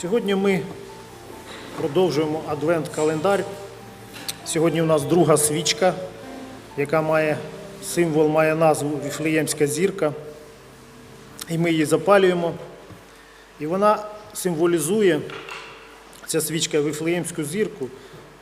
Сьогодні ми продовжуємо адвент-календар. Сьогодні у нас друга свічка, яка має символ, має назву Віфлеємська зірка. І ми її запалюємо. І вона символізує ця свічка Віфлеємську зірку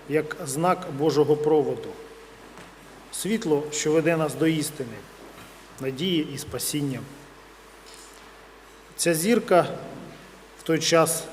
як знак Божого проводу. Світло, що веде нас до істини, надії і спасіння. Ця зірка в той час,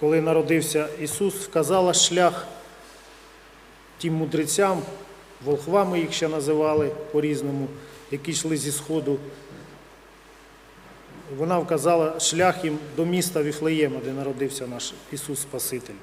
коли народився Ісус, вказала шлях тим мудрецям, волхвами їх ще називали по-різному, які йшли зі Сходу. Вона вказала шлях їм до міста Віфлеєма, де народився наш Ісус Спаситель.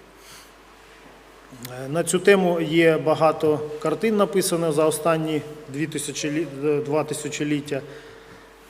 Е, На цю тему є багато картин написано за останні е, два тисячоліття.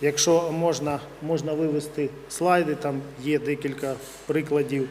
Якщо можна, можна вивести слайди, там є декілька прикладів.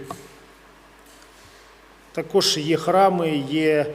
Також є храми, є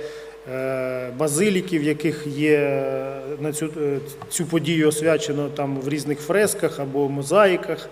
е, базиліки, в яких є е, на цю, е, цю подію освячено там в різних фресках або мозаїках.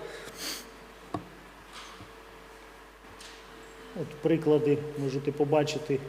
От приклади можете побачити,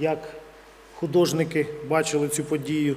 як художники бачили цю подію.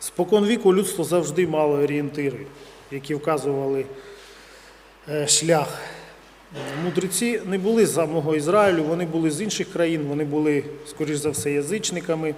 Спокон віку людство завжди мало орієнтири, які вказували шлях. Мудреці не були з самого Ізраїлю, вони були з інших країн, вони були, скоріш за все, язичниками,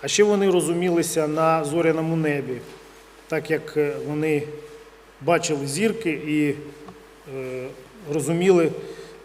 а ще вони розумілися на зоряному небі, так як е, вони бачили зірки і е, розуміли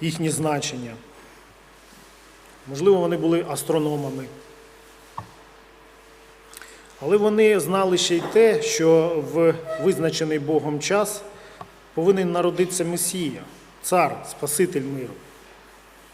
їхні значення. Можливо, вони були астрономами. Але вони знали ще й те, що в визначений Богом час повинен народитися Месія, цар, Спаситель миру.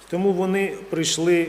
Тому вони прийшли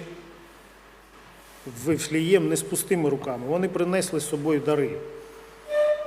в Вифлієм не з пустими руками, вони принесли з собою дари.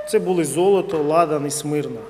Це були золото, ладан і смирна.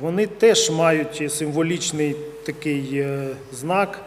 Вони теж мають символічний такий е, знак,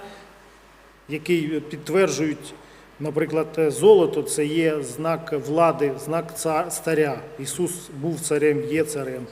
який підтверджують, наприклад, золото це є знак влади, знак ца- царя. Ісус був царем, є царем.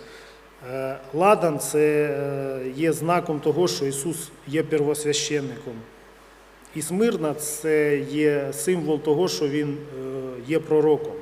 Е, Ладан це е, є знаком того, що Ісус є первосвященником. І смирна це є символ того, що Він е, є пророком.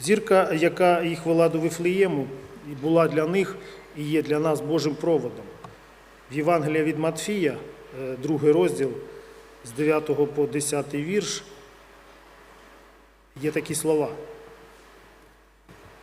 Зірка, яка їх вела до Вифлеєму, була для них і є для нас Божим проводом. В Євангелія від Матфія, другий розділ з 9 по 10 вірш, є такі слова.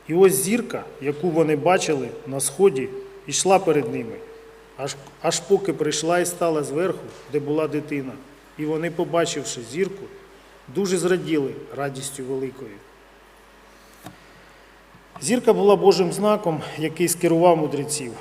І ось зірка, яку вони бачили на сході, йшла перед ними, аж, аж поки прийшла і стала зверху, де була дитина. І вони, побачивши зірку, дуже зраділи радістю великою. Зірка була Божим знаком, який скерував мудреців.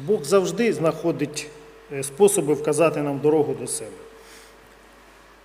Бог завжди знаходить е, способи вказати нам дорогу до себе.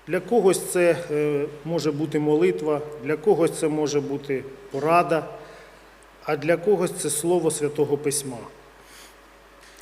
Для когось це е, може бути молитва, для когось це може бути порада, а для когось це слово Святого Письма.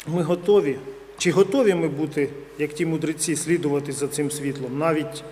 Ми готові, чи готові ми бути, як ті мудреці, слідувати за цим світлом, навіть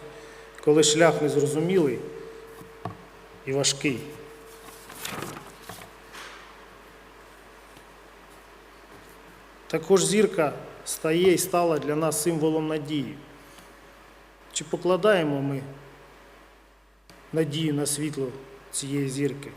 коли шлях незрозумілий і важкий. Також зірка стає і стала для нас символом надії. Чи покладаємо ми надію на світло цієї зірки?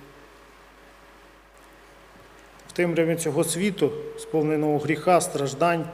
В темряві цього світу, сповненого гріха, страждань,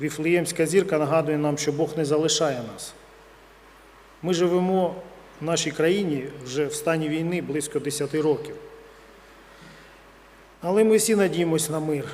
Віфлеємська зірка нагадує нам, що Бог не залишає нас. Ми живемо в нашій країні вже в стані війни близько 10 років. Але ми всі надіємось на мир.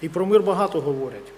І про мир багато говорять,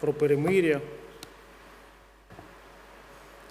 про перемир'я.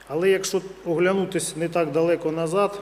Але якщо оглянутися не так далеко назад,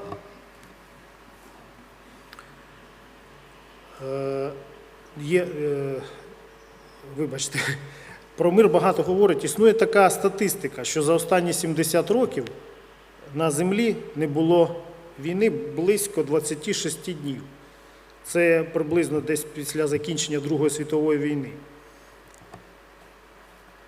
е, є, е, вибачте, про мир багато говорять. Існує така статистика, що за останні 70 років на землі не було війни близько 26 днів. Це приблизно десь після закінчення Другої світової війни.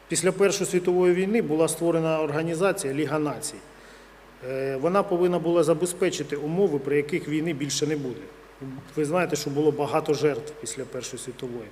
Після Першої світової війни була створена організація Ліга націй. Е, Вона повинна була забезпечити умови, при яких війни більше не буде. Ви знаєте, що було багато жертв після Першої світової.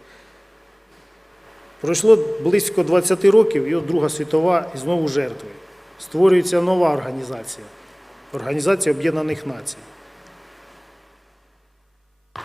Пройшло близько 20 років, і от Друга світова і знову жертви. Створюється нова організація Організація Об'єднаних Націй.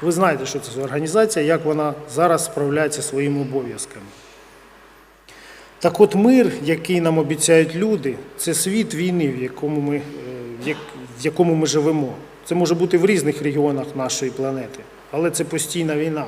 Ви знаєте, що це за організація, як вона зараз справляється своїми обов'язками. Так от мир, який нам обіцяють люди, це світ війни, в якому ми, е, в як- в якому ми живемо. Це може бути в різних регіонах нашої планети, але це постійна війна.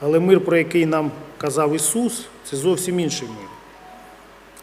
Але мир, про який нам казав Ісус, це зовсім інший мир.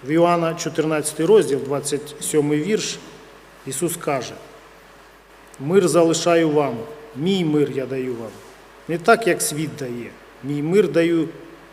В Іоанна 14 розділ, 27 вірш, Ісус каже: Мир залишаю вам, мій мир я даю вам. Не так, як світ дає. Мій мир даю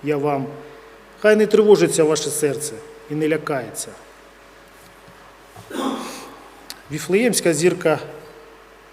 я вам. Хай не тривожиться ваше серце і не лякається. Віфлеємська зірка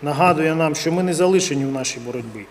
нагадує нам, що ми не залишені в нашій боротьбі.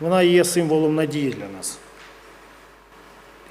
Вона є символом надії для нас.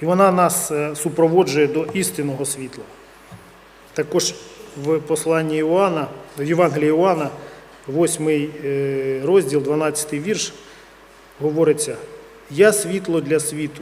І вона нас е, супроводжує до істинного світла. Також в посланні Іоанна, в Євангелії Іоанна, 8 е, розділ, 12 вірш, говориться: Я світло для світу.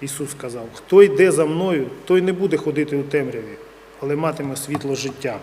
Ісус сказав, хто йде за мною, той не буде ходити у темряві, але матиме світло життя.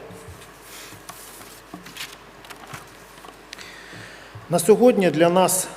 На сьогодні для нас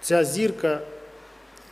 ця зірка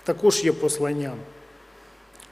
також є посланням.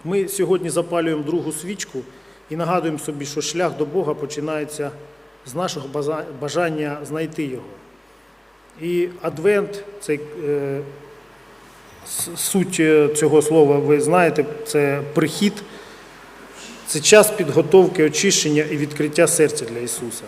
Ми сьогодні запалюємо другу свічку і нагадуємо собі, що шлях до Бога починається з нашого бажання знайти Його. І Адвент, цей е, суть е, цього слова, ви знаєте, це прихід, це час підготовки, очищення і відкриття серця для Ісуса.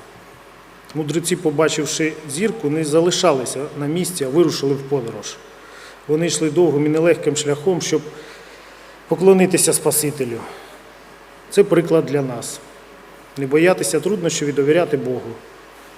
Мудреці, побачивши зірку, не залишалися на місці, а вирушили в подорож. Вони йшли довгим і нелегким шляхом, щоб поклонитися Спасителю. Це приклад для нас. Не боятися труднощів і довіряти Богу,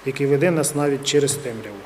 який веде нас навіть через темряву.